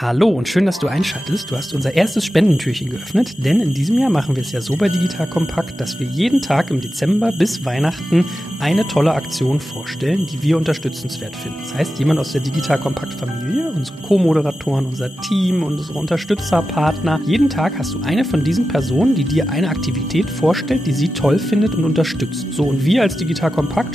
Hallo und schön, dass du einschaltest. Du hast unser erstes Spendentürchen geöffnet, denn in diesem Jahr machen wir es ja so bei Digital Kompakt, dass wir jeden Tag im Dezember bis Weihnachten eine tolle Aktion vorstellen, die wir unterstützenswert finden. Das heißt, jemand aus der Digital Kompakt Familie, unsere Co-Moderatoren, unser Team, unsere Unterstützer, Partner, jeden Tag hast du eine von diesen Personen, die dir eine Aktivität vorstellt, die sie toll findet und unterstützt. So und wir als Digital Kompakt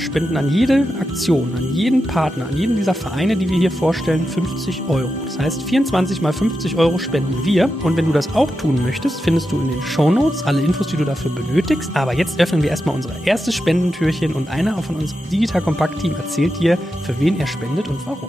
spenden an jede Aktion, an jeden Partner, an jeden dieser Vereine, die wir hier vorstellen, 50 Euro. Das heißt, 24 20 mal 50 Euro spenden wir. Und wenn du das auch tun möchtest, findest du in den Show Notes alle Infos, die du dafür benötigst. Aber jetzt öffnen wir erstmal unser erstes Spendentürchen und einer von unserem Digital Kompakt Team erzählt dir, für wen er spendet und warum.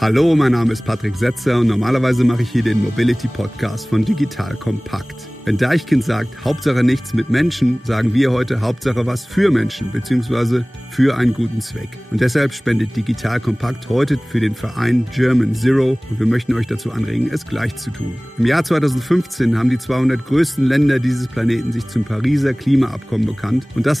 Hallo, mein Name ist Patrick Setzer und normalerweise mache ich hier den Mobility Podcast von Digital Kompakt. Wenn Deichkind sagt, Hauptsache nichts mit Menschen, sagen wir heute Hauptsache was für Menschen bzw. für einen guten Zweck. Und deshalb spendet Digital Kompakt heute für den Verein German Zero und wir möchten euch dazu anregen, es gleich zu tun. Im Jahr 2015 haben die 200 größten Länder dieses Planeten sich zum Pariser Klimaabkommen bekannt und das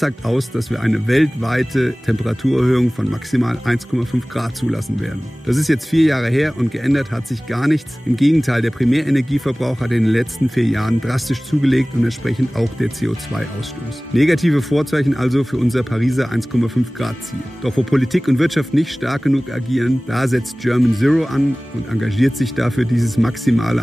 sagt aus, dass wir eine weltweite Temperaturerhöhung von maximal 1,5 Grad zulassen werden. Das ist jetzt vier Jahre her und geändert hat sich gar nichts. Im Gegenteil, der Primärenergieverbrauch hat in den letzten vier Jahren drastisch zugelegt und entsprechend auch der CO2-Ausstoß. Negative Vorzeichen also für unser Pariser 1,5 Grad Ziel. Doch wo Politik und Wirtschaft nicht stark genug agieren, da setzt German Zero an und engagiert sich dafür, dieses maximale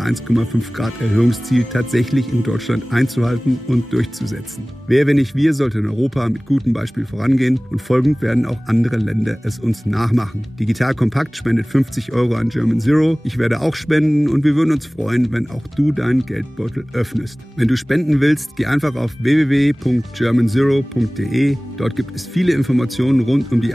1,5 Grad Erhöhungsziel tatsächlich in Deutschland einzuhalten und durchzusetzen. Wer, wenn nicht wir, sollte in Europa mit gutem Beispiel vorangehen und folgend werden auch andere Länder es uns nachmachen. Digital Kompakt spendet 50 Euro an German Zero. Ich werde auch spenden und wir würden uns freuen, wenn auch du deinen Geldbeutel öffnest. Wenn du spenden willst, geh einfach auf www.germanzero.de. Dort gibt es viele Informationen rund um die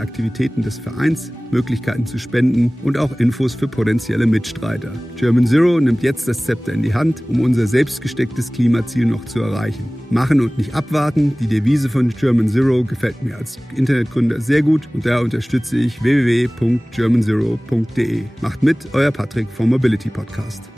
Aktivitäten des Vereins, Möglichkeiten zu spenden und auch Infos für potenzielle Mitstreiter. German Zero nimmt jetzt das Zepter in die Hand, um unser selbstgestecktes Klimaziel noch zu erreichen. Machen und nicht abwarten. Die Devise von German Zero gefällt mir als Internetgründer sehr gut und da unterstütze ich www.germanzero.de. Macht mit, euer Patrick vom Mobility Podcast.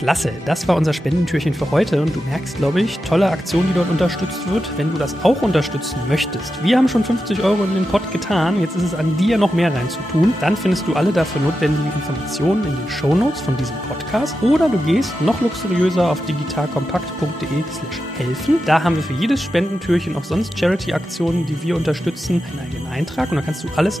Klasse, das war unser Spendentürchen für heute und du merkst, glaube ich, tolle Aktion, die dort unterstützt wird. Wenn du das auch unterstützen möchtest, wir haben schon 50 Euro in den Pot getan, jetzt ist es an dir noch mehr reinzutun, dann findest du alle dafür notwendigen Informationen in den Shownotes von diesem Podcast oder du gehst noch luxuriöser auf digitalkompakt.de slash helfen. Da haben wir für jedes Spendentürchen auch sonst Charity-Aktionen, die wir unterstützen, einen eigenen Eintrag und da kannst du alles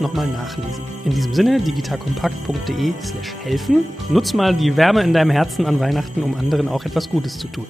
nochmal nachlesen. In diesem Sinne, digitalkompakt.de slash helfen. Nutz mal die Wärme in deinem Herzen an Weihnachten Weihnachten, um anderen auch etwas Gutes zu tun.